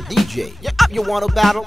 DJ. Yeah, you wanna battle?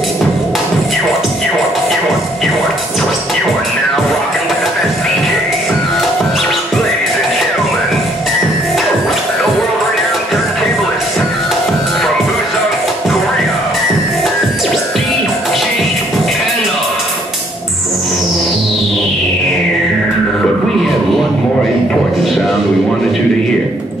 But we had one more important sound we wanted you to hear.